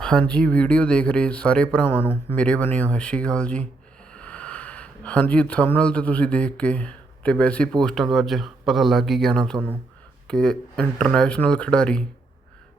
ਹਾਂਜੀ, ਵੀਡੀਓ ਦੇਖ ਰਹੇ ਸਾਰੇ ਭਰਾਵਾਂ ਨੂੰ। ਮੇਰੇ ਵੱਲੋਂ ਸਤਿ ਸ਼੍ਰੀ ਅਕਾਲ ਜੀ। ਹਾਂਜੀ ਥੰਬਨੇਲ ਤੇ ਤੁਸੀਂ ਦੇਖ ਕੇ ਤੇ ਵੈਸੀ ਪੋਸਟਾਂ ਤੋਂ ਅੱਜ ਪਤਾ ਲੱਗ ਹੀ ਗਿਆ ਨਾ ਤੁਹਾਨੂੰ ਕਿ ਇੰਟਰਨੈਸ਼ਨਲ ਖਿਡਾਰੀ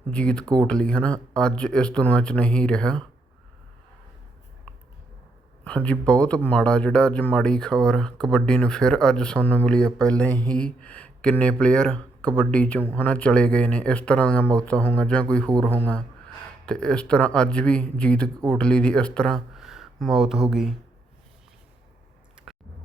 ਜੀਤ ਕੋਟਲੀ ਹੈ ਨਾ ਅੱਜ ਇਸ ਦੁਨੀਆ 'ਚ ਨਹੀਂ ਰਿਹਾ। ਹਾਂਜੀ, ਬਹੁਤ ਮਾੜਾ ਜਿਹੜਾ ਅੱਜ ਮਾੜੀ ਖਬਰ, ਕਬੱਡੀ ਨੂੰ ਫਿਰ ਅੱਜ ਸਾਨੂੰ ਮਿਲੀ ਹੈ ਪਹਿਲਾਂ ਹੀ ਕਿੰਨੇ ਪਲੇਅਰ ਕਬੱਡੀ 'ਚੋਂ ਹੈ ਨਾ ਚਲੇ ਗਏ ਨੇ। ਇਸ ਤਰ੍ਹਾਂ ਦੀਆਂ ਮੌਤਾਂ ਹੋਈਆਂ ਜਾਂ ਕੋਈ ਹੋਰ ਹੋਈਆਂ। ਤੇ ਇਸ ਤਰ੍ਹਾਂ ਅੱਜ ਵੀ ਜੀਤ ਕੋਟਲੀ ਦੀ ਇਸ ਤਰ੍ਹਾਂ ਮੌਤ ਹੋ ਗਈ।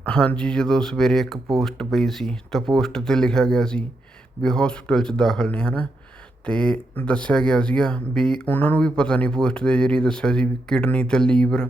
ਹਾਂਜੀ, ਜਦੋਂ ਸਵੇਰੇ ਇੱਕ ਪੋਸਟ ਪਈ ਸੀ, ਤਾਂ ਪੋਸਟ 'ਤੇ ਲਿਖਿਆ ਗਿਆ ਸੀ ਵੀ ਹਸਪੀਟਲ 'ਚ ਦਾਖਲ ਨੇ ਹੈ ਨਾ ਅਤੇ ਦੱਸਿਆ ਗਿਆ ਸੀਗਾ ਵੀ ਉਹਨਾਂ ਨੂੰ ਵੀ ਪਤਾ ਨਹੀਂ ਪੋਸਟ ਦੇ ਜ਼ਰੀਏ ਦੱਸਿਆ ਸੀ ਵੀ ਕਿਡਨੀ ਅਤੇ ਲੀਵਰ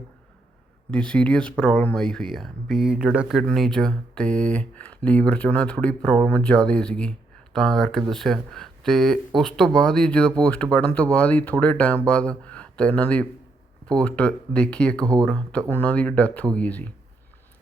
ਦੀ ਸੀਰੀਅਸ ਪ੍ਰੋਬਲਮ ਆਈ ਹੋਈ ਹੈ ਵੀ ਜਿਹੜਾ ਕਿਡਨੀ 'ਚ ਅਤੇ ਲੀਵਰ 'ਚ ਉਹਨਾਂ ਥੋੜ੍ਹੀ ਪ੍ਰੋਬਲਮ ਜ਼ਿਆਦਾ ਸੀਗੀ, ਤਾਂ ਕਰਕੇ ਦੱਸਿਆ। ਅਤੇ ਉਸ ਤੋਂ ਬਾਅਦ ਹੀ ਜਦੋਂ ਪੋਸਟ ਪੜ੍ਹਨ ਤੋਂ ਬਾਅਦ ਹੀ ਥੋੜ੍ਹੇ ਟਾਈਮ ਬਾਅਦ ਤਾਂ ਇਹਨਾਂ ਦੀ ਪੋਸਟ ਦੇਖੀ ਇੱਕ ਹੋਰ, ਤਾਂ ਉਹਨਾਂ ਦੀ ਡੈਥ ਹੋ ਗਈ ਸੀ।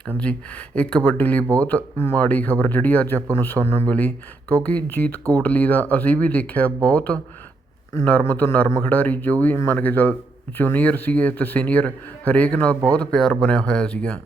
ਹਾਂਜੀ ਇਹ ਕਬੱਡੀ ਲਈ ਬਹੁਤ ਮਾੜੀ ਖਬਰ ਜਿਹੜੀ ਅੱਜ ਆਪਾਂ ਨੂੰ ਸੁਣਨ ਨੂੰ ਮਿਲੀ, ਕਿਉਂਕਿ ਜੀਤ ਕੋਟਲੀ ਦਾ ਅਸੀਂ ਵੀ ਦੇਖਿਆ ਬਹੁਤ ਨਰਮ ਤੋਂ ਨਰਮ ਖਿਡਾਰੀ, ਜੋ ਵੀ ਮੰਨ ਕੇ ਚੱਲ ਜੂਨੀਅਰ ਸੀਗੇ ਅਤੇ ਸੀਨੀਅਰ ਹਰੇਕ ਨਾਲ ਬਹੁਤ ਪਿਆਰ ਬਣਿਆ ਹੋਇਆ ਸੀਗਾ।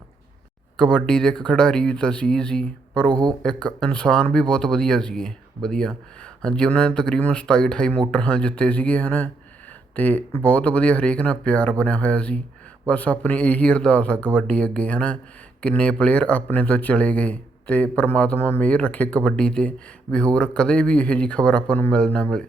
ਕਬੱਡੀ ਦੇ ਇੱਕ ਖਿਡਾਰੀ ਵੀ ਤਾਂ ਸੀ ਸੀ ਪਰ ਉਹ ਇੱਕ ਇਨਸਾਨ ਵੀ ਬਹੁਤ ਵਧੀਆ ਸੀਗੇ, ਵਧੀਆ। ਹਾਂਜੀ, ਉਹਨਾਂ ਨੇ ਤਕਰੀਬਨ ਸਤਾਈ ਅਠਾਈ ਮੋਟਰ ਹਲ ਜਿੱਤੇ ਸੀਗੇ ਹੈ ਨਾ ਅਤੇ ਬਹੁਤ ਵਧੀਆ ਹਰੇਕ ਨਾਲ ਪਿਆਰ ਬਣਿਆ ਹੋਇਆ ਸੀ। ਬਸ ਆਪਣੀ ਇਹੀ ਅਰਦਾਸ ਆ ਕਬੱਡੀ ਅੱਗੇ ਹੈ ਨਾ ਕਿੰਨੇ ਪਲੇਅਰ ਆਪਣੇ ਤੋਂ ਚਲੇ ਗਏ ਅਤੇ ਪਰਮਾਤਮਾ ਮਿਹਰ ਰੱਖੇ ਕਬੱਡੀ 'ਤੇ, ਵੀ ਹੋਰ ਕਦੇ ਵੀ ਇਹੋ ਜਿਹੀ ਖਬਰ ਆਪਾਂ ਨੂੰ ਮਿਲ ਨਾ ਮਿਲੇ।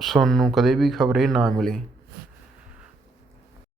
ਸੁਣਨ ਨੂੰ ਕਦੇ ਵੀ ਖਬਰ ਇਹ ਨਾ ਮਿਲੇ।